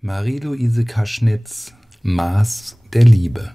Marie-Louise Kaschnitz Maß der Liebe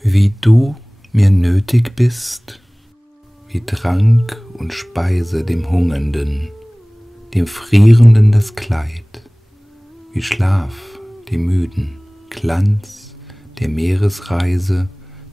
Wie du mir nötig bist, wie Trank und Speise dem Hungernden, dem Frierenden das Kleid, wie Schlaf dem Müden, Glanz der Meeresreise,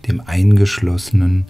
dem Eingeschlossenen,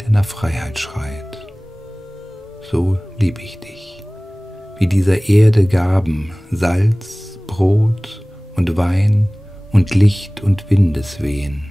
der nach Freiheit schreit. So lieb ich dich wie dieser Erde Gaben, Salz, Brot und Wein und Licht und Windeswehen,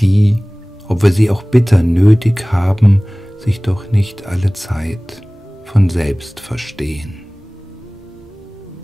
die, ob wir sie auch bitter nötig haben, sich doch nicht alle Zeit von selbst verstehen.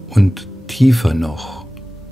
Und tiefer noch,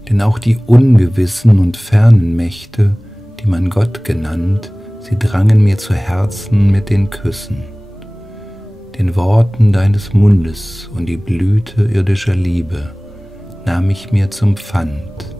denn auch die ungewissen und fernen Mächte, die man Gott genannt, sie drangen mir zu Herzen mit den Küssen den Worten deines Mundes und die Blüte irdischer Liebe nahm ich mir zum Pfand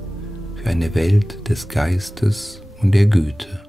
für eine Welt des Geistes und der Güte.